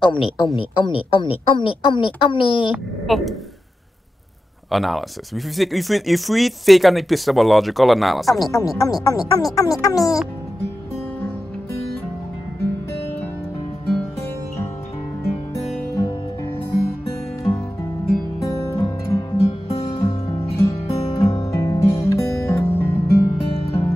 Omni, omni, omni, omni, omni, omni, omni. Analysis. If we take, if we, if we take an epistemological analysis, Omni, omni, omni, omni, omni, omni, omni.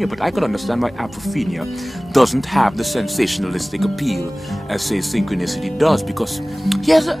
Yeah, but I could understand why Apophenia doesn't have the sensationalistic appeal as say synchronicity does because here's a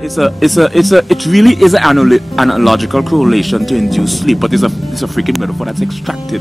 it's a it's a it's a it really is an analo- analogical correlation to induce sleep, but it's a it's a freaking metaphor that's extracted.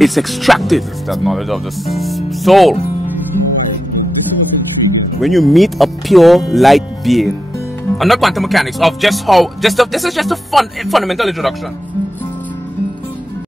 It's extracted. it's that knowledge of the s- soul. When you meet a pure light being, And not quantum mechanics of just how just a, this is just a fun fundamental introduction.